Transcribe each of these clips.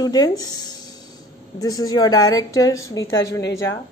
students, this is your director Sunita Juneja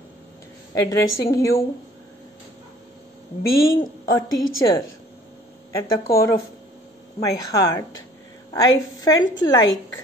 addressing you. Being a teacher at the core of my heart, I felt like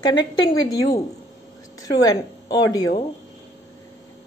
connecting with you through an audio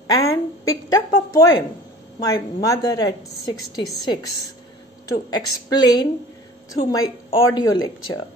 and picked up a poem my mother at 66 to explain through my audio lecture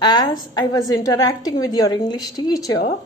as I was interacting with your English teacher,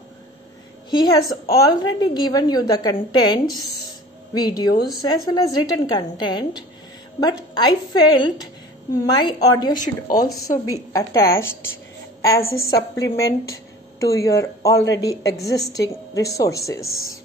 he has already given you the contents, videos, as well as written content, but I felt my audio should also be attached as a supplement to your already existing resources.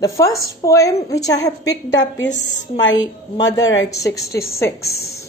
The first poem which I have picked up is My Mother at 66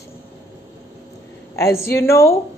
as you know,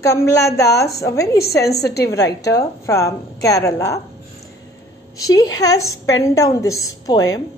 Kamla Das, a very sensitive writer from Kerala, she has penned down this poem,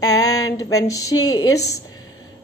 and when she is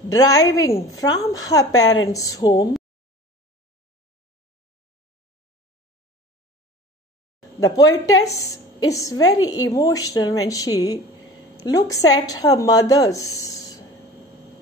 driving from her parents' home, the poetess is very emotional when she looks at her mother's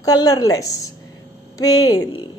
colorless, pale,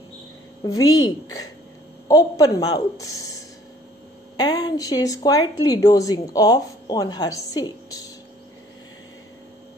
weak, open mouths, and she is quietly dozing off on her seat.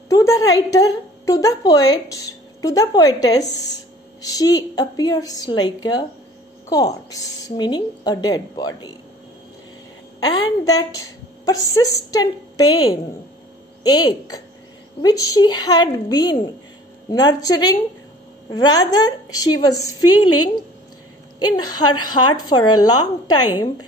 To the writer, to the poet, to the poetess, she appears like a corpse, meaning a dead body. And that persistent pain, ache, which she had been nurturing, rather, she was feeling in her heart for a long time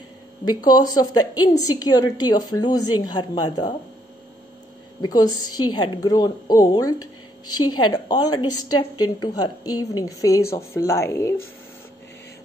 because of the insecurity of losing her mother. Because she had grown old, she had already stepped into her evening phase of life.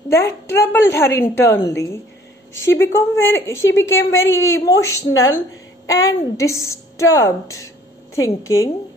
That troubled her internally. She became very, she became very emotional and disturbed, thinking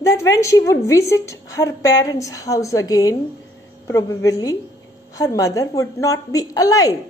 that when she would visit her parents' house again, probably her mother would not be alive.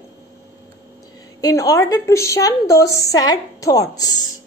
In order to shun those sad thoughts,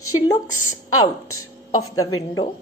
she looks out of the window.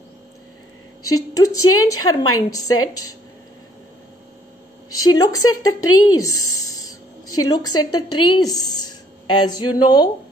She, to change her mindset, she looks at the trees. She looks at the trees. As you know,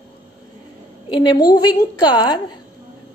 in a moving car,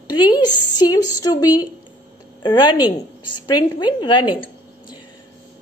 trees seems to be running. Sprint mean running.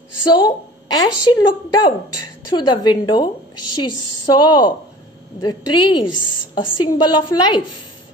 So as she looked out through the window, she saw the trees, a symbol of life,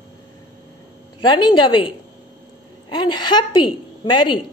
running away, and happy, merry,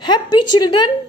happy children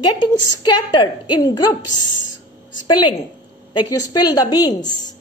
getting scattered in groups, spilling, like you spill the beans.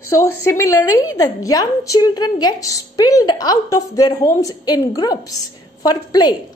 So, similarly, the young children get spilled out of their homes in groups for play.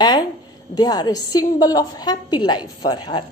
And they are a symbol of happy life for her.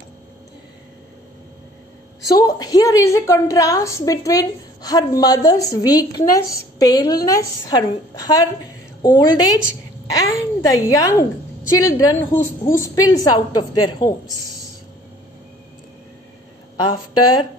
So here is a contrast between her mother's weakness, paleness, her, her old age, and the young children who, who spills out of their homes. After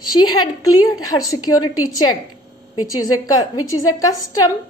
she had cleared her security check, which is a, which is a custom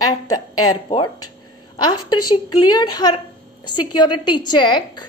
at the airport, after she cleared her security check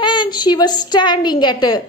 and she was standing at a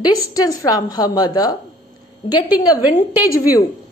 distance from her mother, getting a vintage view.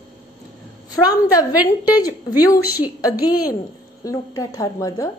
From the vintage view, she again looked at her mother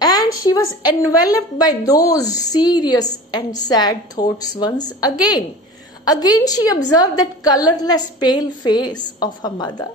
and she was enveloped by those serious and sad thoughts once again. Again, she observed that colorless, pale face of her mother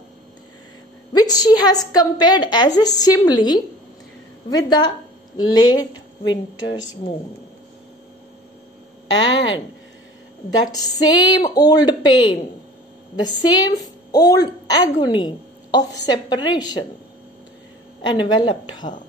which she has compared as a simile with the late winter's moon. And that same old pain, the same old agony of separation enveloped her.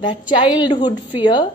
That childhood fear,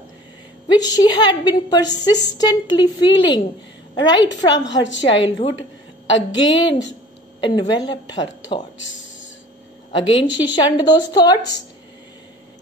which she had been persistently feeling right from her childhood, again enveloped her thoughts. Again, she shunned those thoughts.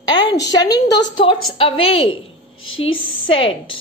And shunning those thoughts away, she said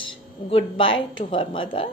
goodbye to her mother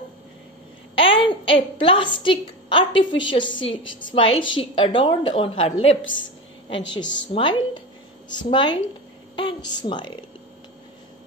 and a plastic artificial smile she adorned on her lips and she smiled, smiled, and smiled.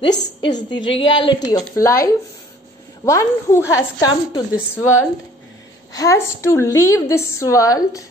This is the reality of life. One who has come to this world has to leave this world,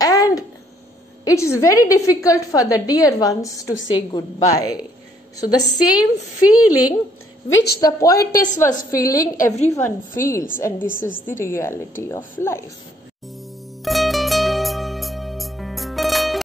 and it is very difficult for the dear ones to say goodbye. So, the same feeling which the poetess was feeling, everyone feels, and this is the reality of life.